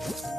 you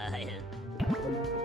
Heil.